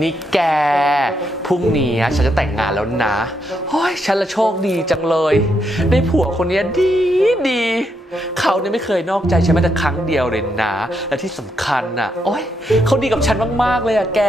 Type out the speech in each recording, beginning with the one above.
นี่แก พรุ่งนี้ฉันจะแต่งงานแล้วนะโอ้ยฉันละโชคดีจังเลย ได้ผัวคนเนี้ยดีดี เขาเนี่ยไม่เคยนอกใจฉันแม้แต่ครั้งเดียวเลยนะ และที่สำคัญน่ะ โอ้ยเขาดีกับฉันมาก ๆ เลยอะแก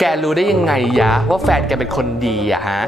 แกรู้ได้ยังไงยะ ว่าแฟนแกเป็นคนดีอะฮะ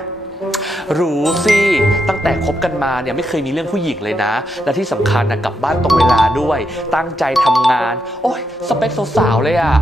รู้สิตั้งแต่คบกันมาเนี่ยไม่เคยมีเรื่องผู้หญิงเลยนะ และที่สำคัญนะกลับบ้านตรงเวลาด้วย ตั้งใจทำงาน โอ้ยสเปคสาวๆเลยอะ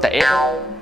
แต่เอ๊ะ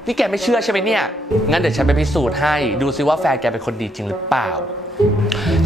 นี่แกไม่เชื่อใช่ไหมเนี่ย งั้นเดี๋ยวฉันไปพิสูจน์ให้ ดูซิว่าแฟนแกเป็นคนดีจริงหรือเปล่า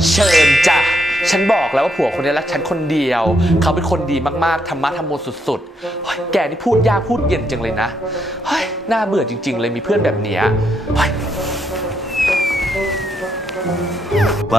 เชิญจ้ะ ฉันบอกแล้วว่าผัวคนนี้รักฉันคนเดียว เขาเป็นคนดีมากๆ ธรรมะธรรมโมสุดๆเฮ้ยแกนี่พูดยากพูดเย็นจังเลยนะ เฮ้ย น่าเบื่อจริง ๆ เลยมีเพื่อนแบบเนี้ยเฮ้ย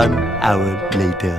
One hour later.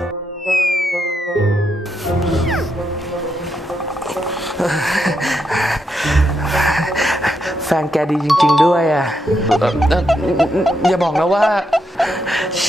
แฟนแกดีจริง ๆ ด้วยอะเอ่อเอ่ออย่าบอกนะว่า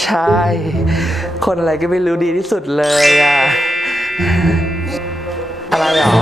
ใช่ คนอะไรก็ไม่รู้ดีที่สุดเลยอะ อะไรหรอ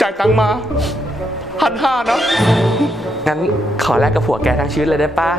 จ่ายตังค์มาพันห้านะ งั้นขอแลกกับผัวแกทั้งชีวิตเลยได้ปะ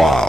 Wow.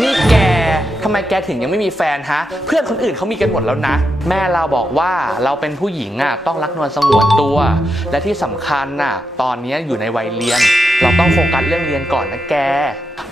นี่แก ทำไมแกถึงยังไม่มีแฟนฮะ เพื่อนคนอื่นเขามีกันหมดแล้วนะ แม่เราบอกว่าเราเป็นผู้หญิงอะต้องรักนวลสงวนตัว และที่สำคัญน่ะ ตอนนี้อยู่ในวัยเรียน เราต้องโฟกัสเรื่องเรียนก่อนนะแก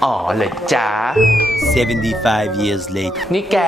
อ๋อเลยจ้า75 years later. นี่แก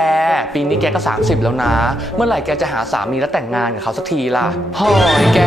ปีนี้แกก็ 30 แล้วนะ เมื่อไหร่แกจะหาสามีแล้วแต่งงานกับเขาสักทีล่ะหอยแก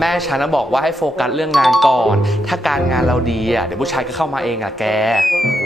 แม่ฉันนะบอกว่าให้โฟกัสเรื่องงานก่อน ถ้าการงานเราดีอะเดี๋ยวผู้ชายก็เข้ามาเองอะแก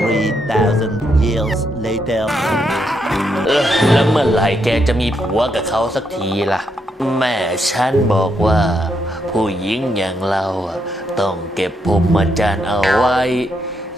3,000 years later. เออแล้วเมื่อไหร่แกจะมีผัวกับเขาสักทีล่ะ แม่ฉันบอกว่า ผู้หญิงอย่างเราอะต้องเก็บพรหมจรรย์เอาไว้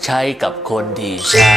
ใช้กับคนที่ใช่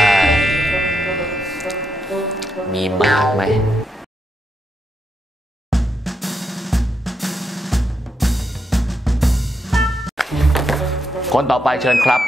มีมากไหม คนต่อไปเชิญครับ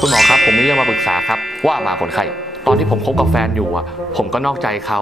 คุณหมอครับ ผมมีเรื่องมาปรึกษาครับ ว่ามาคนไข้ตอนที่ผมคบกับแฟนอยู่อะผมก็นอกใจเขา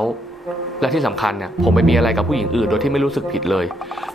และที่สำคัญเนี่ยผมไปมีอะไรกับผู้หญิงอื่นโดยที่ไม่รู้สึกผิดเลย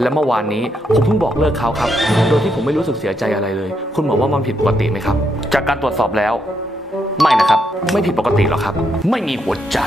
และเมื่อวานนี้ผมเพิ่งบอกเลิกเขาครับ โดยที่ผมไม่รู้สึกเสียใจอะไรเลย คุณหมอว่ามันผิดปกติไหมครับ จากการตรวจสอบแล้ว ไม่นะครับ ไม่ผิดปกติหรอกครับ ไม่มีหัวใจ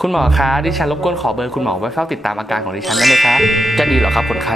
คุณหมอคะดิฉันรบกวนขอเบอร์คุณหมอไว้เฝ้าติดตามอาการของดิฉันได้ไหมคะจะดีเหรอครับคนไข้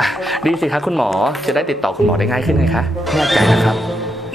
อะดีสิคะคุณหมอจะได้ติดต่อคุณหมอได้ง่ายขึ้นไงคะแน่ใจนะครับ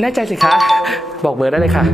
แน่ใจสิคะ บอกเบอร์ได้เลยค่ะ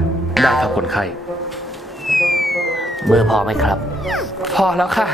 ได้ครับคนไข้เบอร์พอไหมครับ พอแล้วค่ะ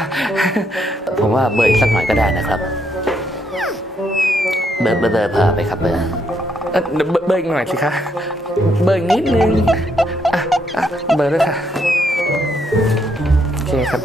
ผมว่าเบอร์อีกสักหน่อยก็ได้นะครับ เบอร์เบอร์เบอร์พาไปครับเบอร์เอ่อเบอร์เบอร์อีกหน่อยสิคะ เบอร์อีกนิดนึงอะอะเบอร์ด้วยค่ะ โอ